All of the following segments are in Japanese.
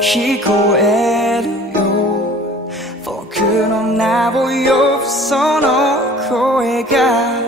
聞こえるよ。僕の名を呼ぶその声が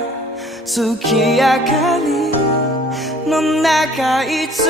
月明かりの中いつ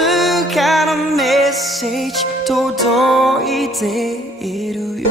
かのメッセージ届いているよ。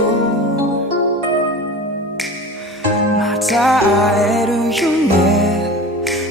また会えるよね。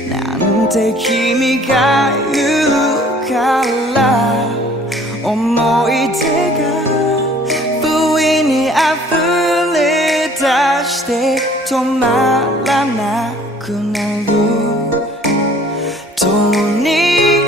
なんて君が言うから。思う不意に溢れ出して止まらなくなる共に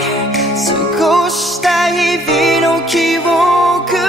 過ごした日々の記憶優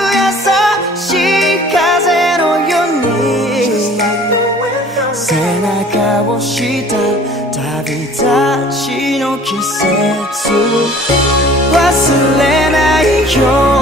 しい風のように背中をした旅立ちの季節忘れないよ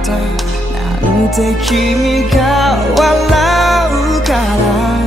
った。なんて君が笑うから。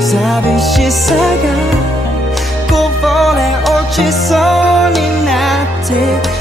寂しさがこぼれ落ちそうになって。